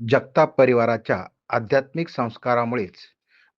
जगताप परिवाराच्या आध्यात्मिक संस्कारामुळेच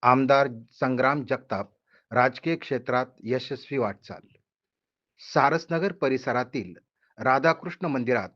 आमदार संग्राम जगताप राजकीय क्षेत्रात यशस्वी वाटचाल सारसनगर परिसरातील राधाकृष्ण मंदिरात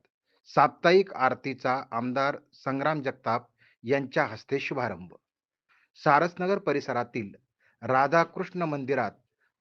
साप्ताहिक आरतीचा आमदार संग्राम जगताप यांच्या हस्ते शुभारंभ. सारसनगर परिसरातील राधाकृष्ण मंदिरात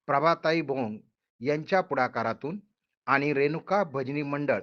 प्रभाताई भोंग यांच्या पुढाकारातून आणि रेणुका भजनी मंडळ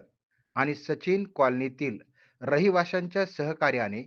आणि सचिन कॉलनीतील रहिवाशांच्या सहकार्याने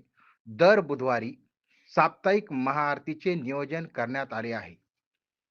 दर बुधवारी साप्ताहिक महाआरतीचे नियोजन करण्यात आले आहे.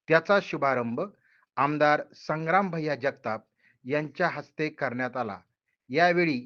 त्याचा शुभारंभ आमदार संग्राम भैया जगताप यांच्या हस्ते करण्यात आला. यावेळी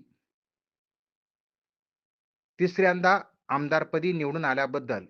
तिसऱ्यांदा आमदारपदी निवडून आल्याबद्दल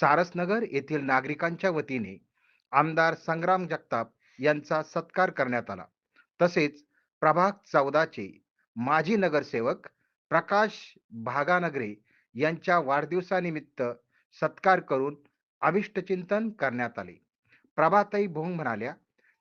सारसनगर येथील नागरिकांच्या वतीने आमदार संग्राम जगताप यांचा सत्कार करण्यात आला. तसेच प्रभाग चौदाचे माजी नगरसेवक प्रकाश भागानगरे यांच्या वाढदिवसानिमित्त सत्कार करून अभिष्टचिंतन करण्यात आले. प्रभाताई भोंग म्हणाल्या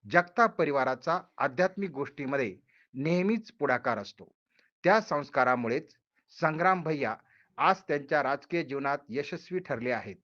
जगताप परिवाराचा आध्यात्मिक गोष्टीमध्ये नेहमीच पुढाकार असतो. त्या संस्कारामुळेच संग्राम भैया आज त्यांच्या राजकीय जीवनात यशस्वी ठरले आहेत.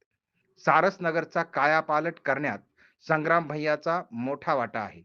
सारसनगरचा कायापालट करण्यात संग्राम भैयाचा मोठा वाटा आहे.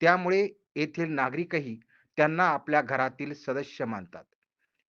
त्यामुळे येथील नागरिकही त्यांना आपल्या घरातील सदस्य मानतात.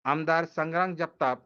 आमदार संग्राम जगताप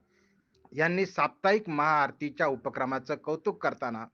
यांनी साप्ताहिक महाआरतीच्या उपक्रमाचं कौतुक करताना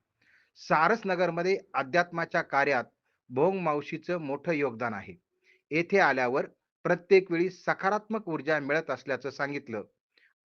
सारसनगरमध्ये अध्यात्माच्या कार्यात भोंग मावशीचं मोठं योगदान आहे. येथे आल्यावर प्रत्येक वेळी सकारात्मक ऊर्जा मिळत असल्याचं सांगितलं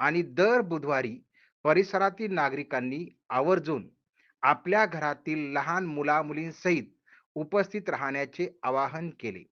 आणि दर बुधवारी परिसरातील नागरिकांनी आवर्जून आपल्या घरातील लहान मुला मुलींसहित उपस्थित राहण्याचे आवाहन केले.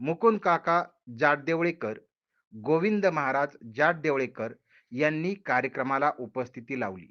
मुकुंद काका जाडदेवळेकर गोविंद महाराज जाट देवळेकर यांनी कार्यक्रमाला उपस्थिती लावली.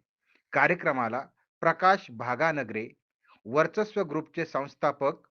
कार्यक्रमाला प्रकाश भागानगरे वर्चस्व ग्रुपचे संस्थापक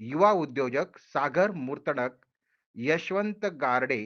युवा उद्योजक सागर मुर्तडक यशवंत गारडे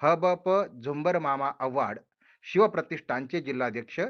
हबप झुंबर मामा आव्हाड शिवप्रतिष्ठानचे जिल्हाध्यक्ष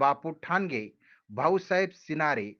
बापू ठाणगे भाऊसाहेब सिनारे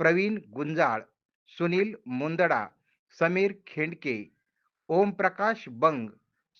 प्रवीण गुंजाळ सुनील मुंदडा समीर खेंडके ओमप्रकाश बंग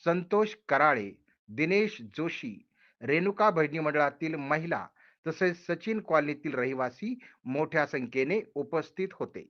संतोष कराळे दिनेश जोशी रेणुका भजनी मंडळातील महिला तसेच सचिन कॉलनीतील रहिवासी मोठ्या संख्येने उपस्थित होते.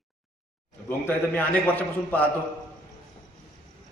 गोमताई मी अनेक वर्षापासून पाहतो.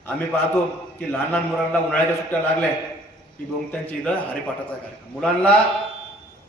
आम्ही पाहतो की लहान लहान मुलांना उन्हाळ्याच्या सुट्ट्या लागल्या की गोमत्यांची इथं हरिपाठाचा कार्यक्रम. मुलांना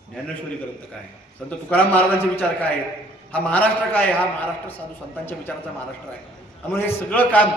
ज्ञानेश्वरी ग्रंथ काय? संत तुकाराम महाराजांचे विचार काय आहेत? हा महाराष्ट्र काय हा महाराष्ट्र साधू संतांच्या विचाराचा महाराष्ट्र आहे. त्यामुळे हे सगळं काम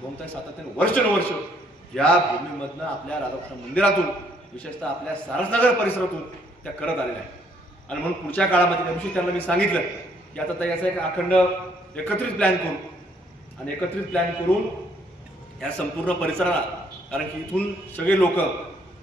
गोमताई सातत्याने वर्षानुवर्ष या भूमीमधनं आपल्या राधाकृष्ण मंदिरातून विशेषतः आपल्या सारसनगर परिसरातून त्या करत आलेल्या आहेत. आणि म्हणून पुढच्या काळामध्ये त्या दिवशी त्यांना मी सांगितलं की आता तर याचा एक अखंड एकत्रित प्लॅन करू. आणि एकत्रित प्लॅन करून या संपूर्ण परिसराला कारण की इथून सगळे लोक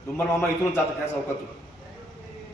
डुंबर मामा इथूनच जातात ह्या चौकातून.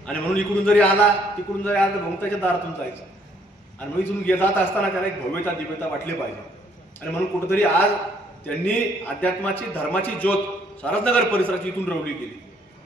आणि म्हणून इकडून जरी आला तिकडून जरी आला तर भोंगताच्या दारातून जायचं. आणि म्हणून इथून जात असताना त्याला एक भव्यता दिव्यता वाटली पाहिजे. आणि म्हणून कुठंतरी आज त्यांनी अध्यात्माची धर्माची ज्योत सारसनगर परिसराची इथून रवली गेली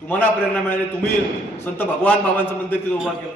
तुम्हाला प्रेरणा मिळाली तुम्ही संत भगवान बाबांचं मंदिर तिथं उभा केलं.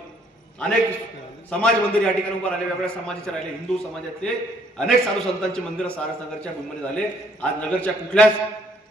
अनेक समाज मंदिर या ठिकाणी उभं राहिले वेगळ्या समाजाचे राहिले हिंदू समाजातले अनेक साधू संतांचे मंदिर सारसनगरच्या भूमीमध्ये झाले आज नगरच्या कुठल्याच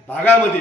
भागामध्ये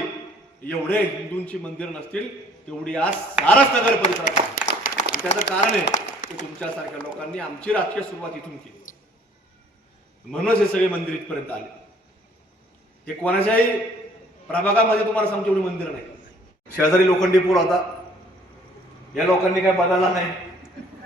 एवढे हिंदूंची मंदिर नसतील तेवढी आज सारसनगर परिसरात त्याचं कारण आहे की तुमच्यासारख्या लोकांनी आमची राजकीय सुरुवात इथून केली. म्हणूनच हे सगळे मंदिर इथपर्यंत आले. हे कोणाच्याही प्रभागामध्ये तुम्हाला सांगतो एवढी मंदिर नाही. शेजारी लोखंडी पूल होता. या लोकांनी काय बदलला नाही.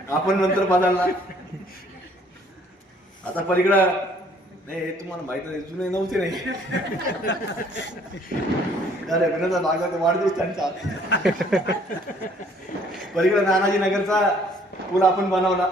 आपण नंतर बदलला. आता पलीकडं नाही हे तुम्हाला माहीत नाही जुने नव्हते नाही. अरे विनोदा भागात वाढदिवस त्यांचा. पलीकडे नानाजी नगरचा पूल आपण बनवला.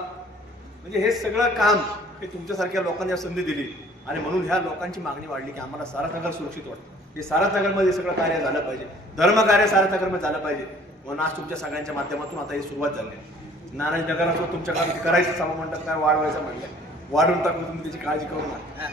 म्हणजे हे सगळं काम हे तुमच्यासारख्या लोकांनी संधी दिली. आणि म्हणून ह्या लोकांची मागणी वाढली की आम्हाला सारथनगर सुरक्षित वाटतं. हे सारथनगरमध्ये सगळं कार्य झालं पाहिजे. धर्मकार्य सारथनगरमध्ये झालं पाहिजे. म्हणून आज तुमच्या सगळ्यांच्या माध्यमातून आता ही सुरुवात झाली आहे. नारायण नगराचं तुमच्या काळात करायचं सभा म्हणतात काय वाढवायचं म्हणलं. वाढून टाकून तुम्ही त्याची काळजी करू नका.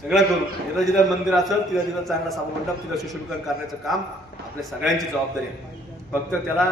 सगळं करू. जिथं जिथं मंदिर असेल तिथं तिथं चांगला सभा मंडप तिथं सुशुल्कन करण्याचं काम आपल्या सगळ्यांची जबाबदारी आहे. फक्त त्याला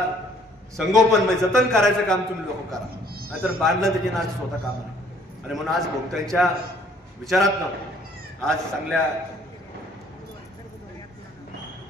संगोपन म्हणजे जतन करायचं काम तुम्ही लोक करा. नाहीतर बांधलं त्याची नाच स्वतः काम आणि म्हणून आज भोगत्यांच्या विचारात ना आज चांगल्या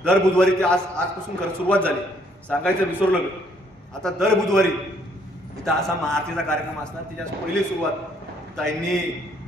दर बुधवारी ते आज आजपासून खरं सुरुवात झाली. सांगायचं विसरलो मी. आता दर बुधवारी इथं असा महाआरतीचा कार्यक्रम असणार. तिच्या पहिली सुरुवात ताईंनी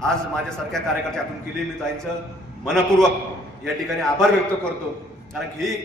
आज माझ्यासारख्या कार्यकर्त्यातून केली. मी ताईंचं मनपूर्वक या ठिकाणी आभार व्यक्त करतो. कारण ही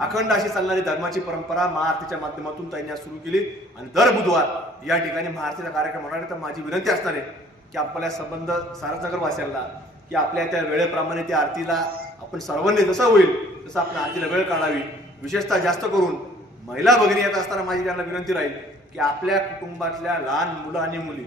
अखंड अशी चालणारी धर्माची परंपरा महाआरतीच्या माध्यमातून ताईंनी आज सुरू केली. आणि दर बुधवार या ठिकाणी महाआरतीचा कार्यक्रम होणार आहे. तर माझी विनंती असणार आहे की आपल्या संबंध सारसनगर वासियांना की आपल्या त्या वेळेप्रमाणे त्या आरतीला आपण सर्वांनी जसं होईल तसं आपण आरतीला वेळ काढावी. विशेषतः जास्त करून महिला भगिनी येत असताना माझी त्यांना विनंती राहील की आपल्या कुटुंबातल्या लहान मुलं आणि मुली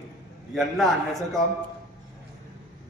यांना आणण्याचं काम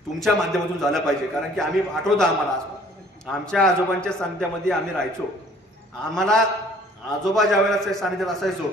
तुमच्या माध्यमातून झालं पाहिजे. कारण की आम्ही आठवतो आम्हाला. आमच्या आजोबांच्या सांगत्यामध्ये आम्ही राहायचो. आम्हाला आजोबा ज्या वेळेला सानिध्यात असायचो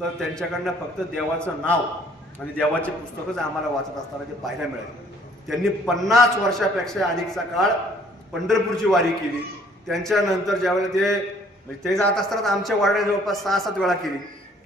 तर त्यांच्याकडनं फक्त देवाचं नाव आणि देवाचे पुस्तकच आम्हाला वाचत असताना ते पाहायला मिळाले. त्यांनी पन्नास वर्षापेक्षा अधिकचा काळ पंढरपूरची वारी केली. त्यांच्यानंतर ज्यावेळेला ते म्हणजे ते जात असताना आमच्या वाड्याने जवळपास सहा सात वेळा केली.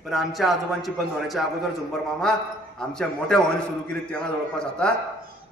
पण आमच्या आजोबांची बंद होण्याच्या अगोदर झुंबर मामा आमच्या मोठ्या भावाने सुरू केली. त्यांना जवळपास आता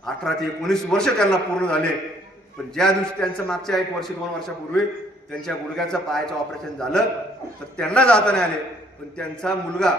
अठरा ते एकोणीस वर्ष त्यांना पूर्ण झाले. पण ज्या दिवशी त्यांचं मागच्या एक वर्ष दोन वर्षापूर्वी त्यांच्या गुडघ्याचं पायाचं ऑपरेशन झालं तर त्यांना जाता नाही आले. पण त्यांचा मुलगा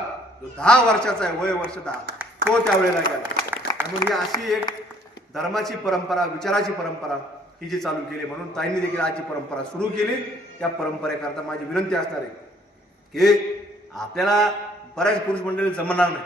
जो दहा वर्षाचा आहे वय वर्ष दहा. तो त्यावेळेला गेला. म्हणून ही अशी एक धर्माची परंपरा विचाराची परंपरा ही जी चालू केली म्हणून ताईंनी देखील आजची परंपरा सुरू केली. त्या परंपरेकरता माझी विनंती असणार आहे की आपल्याला बऱ्याच पुरुष मंडळी जमणार नाही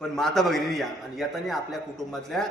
पण माता भगिनी या आणि येताना आपल्या कुटुंबातल्या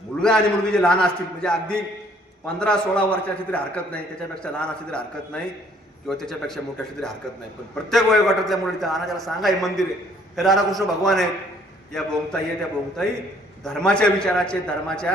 मुलगा आणि मुलगी जे लहान असतील म्हणजे अगदी पंधरा सोळा वर्षाची तरी हरकत नाही त्याच्यापेक्षा लहान असली तरी हरकत नाही किंवा त्याच्यापेक्षा मोठ्या असली तरी हरकत नाही. पण प्रत्येक वयोगटातल्या मुली त्या त्याला सांगा हे मंदिर आहे. हे राधाकृष्ण भगवान आहेत. या बोंगताई आहेत त्या बोंगताई धर्माच्या विचाराचे धर्माच्या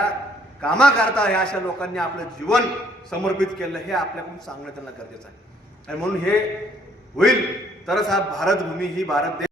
कामाकरता ह्या अशा लोकांनी आपलं जीवन समर्पित केलं हे आपल्याकडून सांगणं त्यांना गरजेचं आहे. आणि म्हणून हे होईल. तरच हा भारतभूमी ही भारत देश